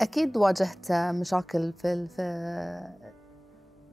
أكيد واجهت مشاكل في في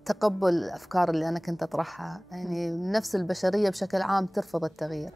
تقبل الأفكار اللي أنا كنت أطرحها. يعني نفس البشرية بشكل عام ترفض التغيير.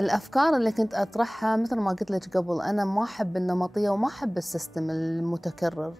الأفكار اللي كنت أطرحها مثل ما قلت لك قبل أنا ما أحب النمطية وما أحب السيستم المتكرر.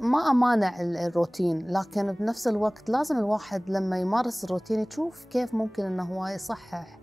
ما أمانع الروتين لكن بنفس الوقت لازم الواحد لما يمارس الروتين يشوف كيف ممكن إنه هو يصحح.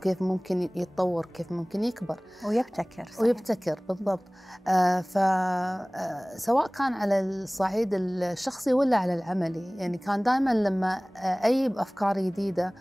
وكيف ممكن يتطور كيف ممكن يكبر. ويبتكر صحيح. ويبتكر بالضبط. آه فسواء آه، كان على الصعيد الشخصي ولا على العملي. يعني كان دائما لما آه، أي بافكار جديدة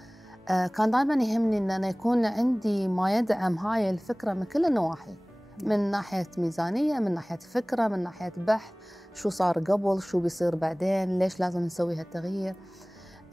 آه كان دائما يهمني إن أنا يكون عندي ما يدعم هاي الفكرة من كل النواحي. من ناحية ميزانية من ناحية فكرة من ناحية بحث. شو صار قبل شو بيصير بعدين ليش لازم نسوي هالتغيير؟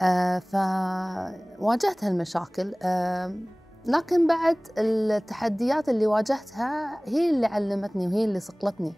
آه فواجهت هالمشاكل. آه لكن بعد التحديات اللي واجهتها هي اللي علمتني وهي اللي صقلتني.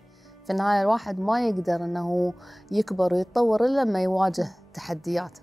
في النهاية الواحد ما يقدر أنه يكبر ويتطور إلا لما يواجه تحديات.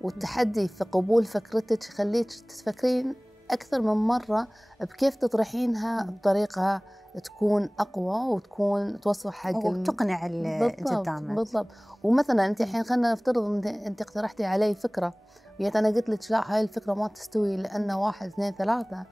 والتحدي في قبول فكرتك يخليك تفكرين أكثر من مرة بكيف تطرحينها بطريقة تكون أقوى وتكون توصل حق وتقنع اللي قدامك بالضبط ومثلا أنت الحين خلينا نفترض انت أنت اقترحتي علي فكرة. ويت أنا قلت لك لا هاي الفكرة ما تستوي لأن واحد اثنين ثلاثة.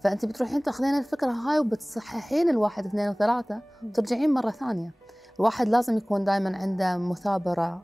فأنت بتروحين تاخذين الفكرة هاي وبتصححين الواحد اثنين وثلاثة وترجعين مرة ثانية. الواحد لازم يكون دائما عنده مثابرة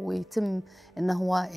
ويتم إنه هو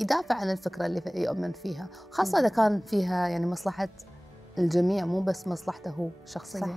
يدافع عن الفكرة اللي يؤمن فيها خاصة إذا كان فيها يعني مصلحة الجميع مو بس مصلحته هو شخصيا صحيح.